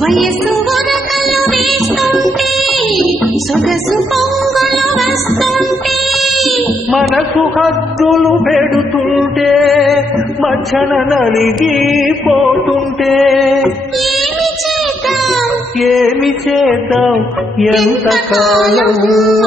వయసు ఉరకలు వేస్తుంటే సొగసు పొంగులు వస్తుంటే. మనసు హద్దులు పెడుతుంటే మచ్చన నలిగి పోతుంటే ఏమి చేద్దాం? ఎంతకాలం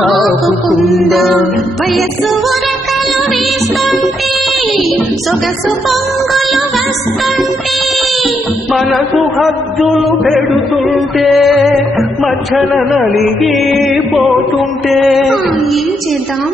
ఆపుకుందాం? వయసు ఉరకలు వేస్తుంటే సొగసు పొంగులు వస్తుంటే. మనసు హద్దులు పెడుతుంటే మచ్చన నలిగిపోతుంటే ఏం చేద్దాం?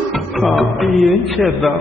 ఏం చేద్దాం?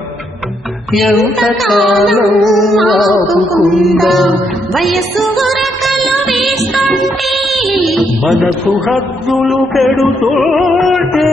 ఎంతకాలం ఆపుకుందాం? వయసు ఉరకలు వేస్తుంటే మనసు హద్దులు పెడుతుంటే.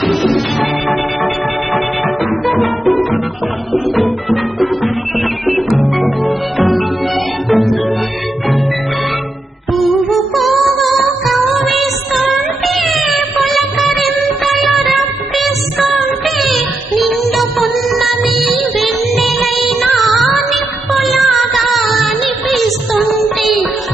పువ్వు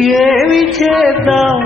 ఏమి చేద్దాం?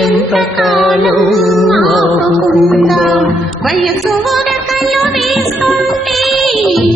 ఎంతకాలం ఆపుకుందాం? వయసు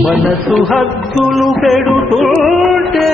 మనసు హద్దులు పెడుతుంటే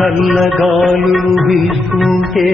చల్లగాలులు వీస్తుంటే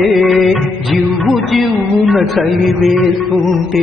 జివ్వు జివ్వున చలి వేస్తుంటే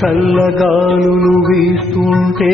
చల్లగాలులు వీస్తుంటే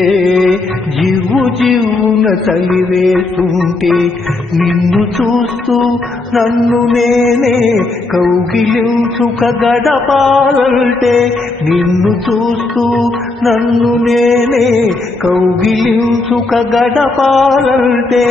జివ్వు జివ్వున చలి వేస్తుంటే నిన్ను చూస్తూ నన్ను నేనే కౌగిలించుక గడపాలంటే నిన్ను చూస్తూ నన్ను నేనే కౌగిలించుక గడపాలంటే.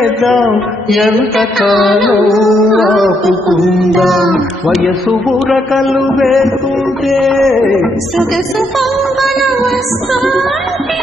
చేద్దాం ఎంతకాలం ఆపుకుందాం. వయసు బురకలు వేస్తుంటే సొగసు పొంగలు వస్తుంటే.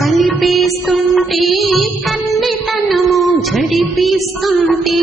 కలిపేస్తుంటే కన్నెతనము జడిపిస్తుంటే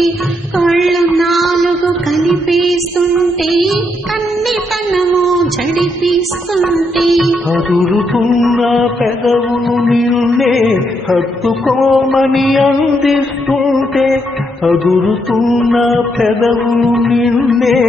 అదురుతున్న పెదవులు నిన్నే హత్తుకోమని అందిస్తుంటే అదురుతున్న పెదవులు నిన్నే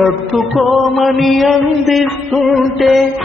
హత్తుకోమని అందిస్తుంటే.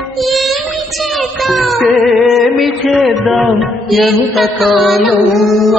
ఏమి చేద్దాం? ఎంతకాలం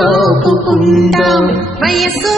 ఆపుకుందాం? వయసు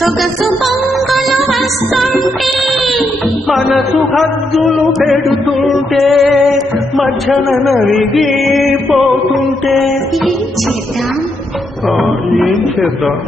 సొగసు మనసు హద్దులు పెడుతుంటే మధ్యన నలిగిపోతుంటే ఏం చేద్దాం ఏం చేద్దాం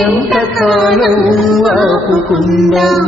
ఎంతకాలం ఆపుకుందాం